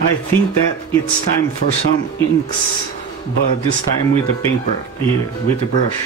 I think that it's time for some inks, but this time with the paper, with the brush.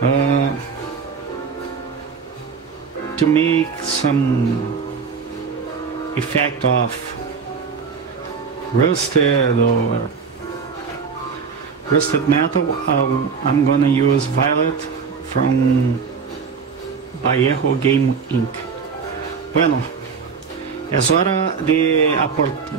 Uh, to make some effect of rusted or rusted metal, uh, I'm gonna use violet from Vallejo Game Ink. Bueno, es hora de,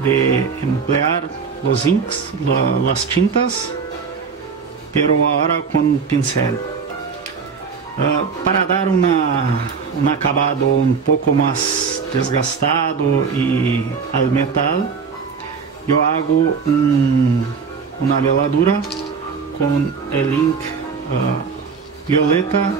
de emplear los inks, las tintas, pero ahora con pincel. Uh, para dar um acabado um pouco mais desgastado e al metal, eu hago um, uma veladura com o ink uh, violeta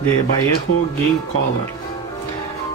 de Vallejo Game Color.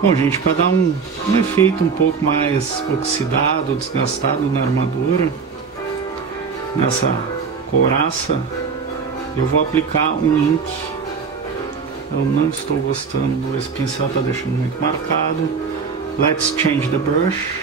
Bom, gente, para dar um, um efeito um pouco mais oxidado, desgastado na armadura, nessa couraça, eu vou aplicar um ink eu não estou gostando, esse pincel está deixando muito marcado. Let's change the brush.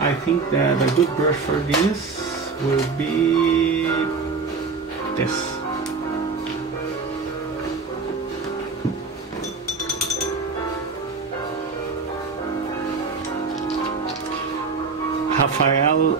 I think that a good brush for this will be this. Rafael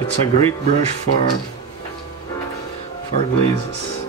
It's a great brush for for glazes.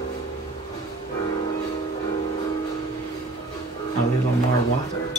A little more water.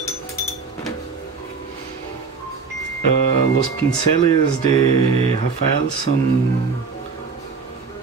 Uh, los pinceles de Rafael son,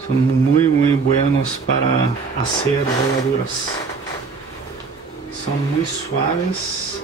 son muy muy buenos para hacer veladuras. Son muy suaves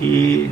y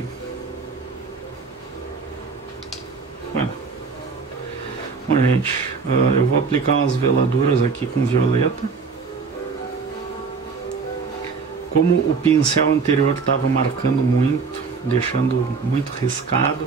Bom, gente, uh, eu vou aplicar umas veladuras aqui com violeta. Como o pincel anterior estava marcando muito, deixando muito riscado,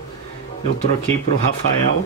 eu troquei para o Rafael.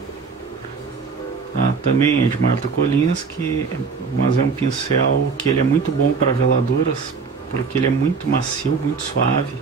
Ah, também é de Marta Kolinski, mas é um pincel que ele é muito bom para veladuras, porque ele é muito macio, muito suave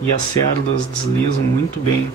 e as cerdas deslizam muito bem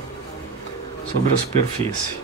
sobre a superfície.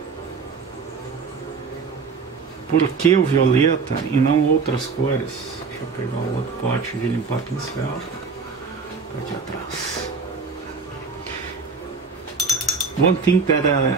Por que o violeta e não outras cores? Deixa eu pegar o outro pote de limpar pincel. Aqui atrás. One thing that I,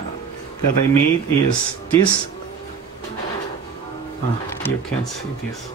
that I made is this. Ah, you can't see this.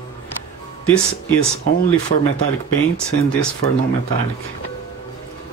This is only for metallic paints and this for non-metallic.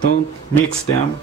Don't mix them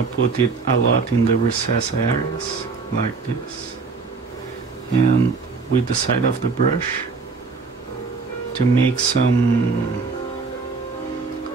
I put it a lot in the recess areas like this. And with the side of the brush to make some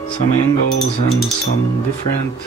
some angles and some different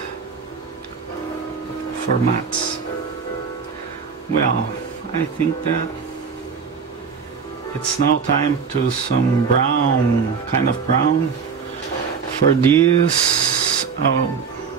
formats. Well I think that it's now time to some brown kind of brown. For this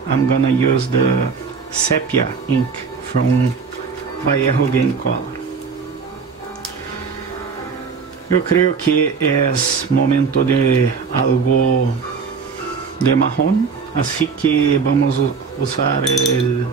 I'm gonna use the sepia ink from Vallejo Game Color yo creo que es momento de algo de marrón así que vamos usar el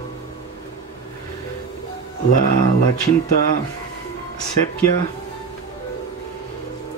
la, la tinta sepia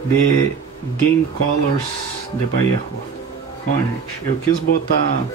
de Game Colors de Vallejo. Bom, gente, eu quis botar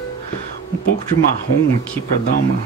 um pouco de marrom aqui para dar uma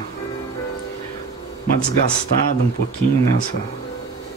uma desgastada um pouquinho nessa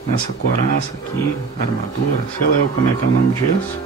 nessa coraça aqui, armadura, sei lá como é que é o nome disso.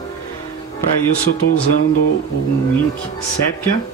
Para isso eu estou usando um ink sépia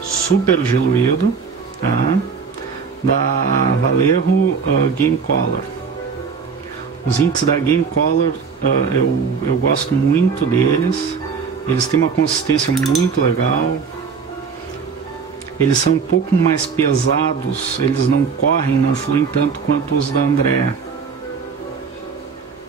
super diluído, tá? da Vallejo uh, Game Color. Os inks da Game Color uh, eu, eu gosto muito deles. Eles têm uma consistência muito legal. Eles são um pouco mais pesados, eles não correm, não fluem tanto quanto os da André.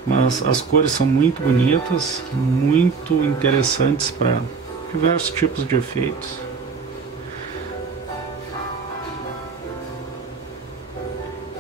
Mas as cores são muito bonitas, muito interessantes para diversos tipos de efeitos.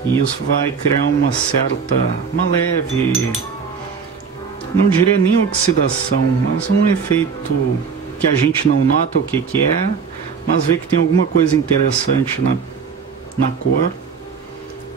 E isso vai criar uma certa, uma leve não diria nem oxidação, mas um efeito que a gente não nota o que, que é, mas vê que tem alguma coisa interessante na, na cor,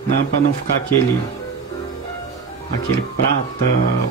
né, para não ficar aquele aquele prata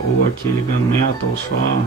ou aquele gunmetal só,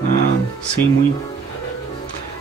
né, sem, muito,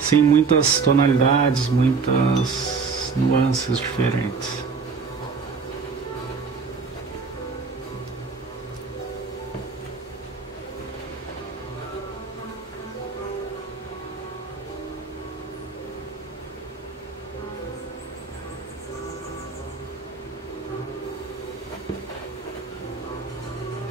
sem muitas tonalidades, muitas nuances diferentes.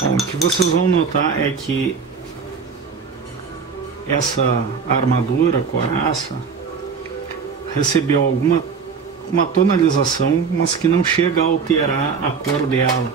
Bom, o que vocês vão notar é que essa armadura, coraça, recebeu alguma uma tonalização, mas que não chega a alterar a cor dela.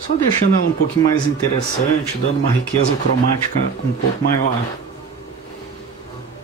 Só deixando ela um pouquinho mais interessante, dando uma riqueza cromática um pouco maior.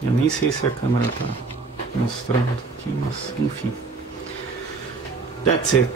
Eu nem sei se a câmera está mostrando aqui, mas enfim. That's it.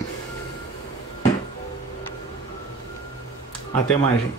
Até mais, gente.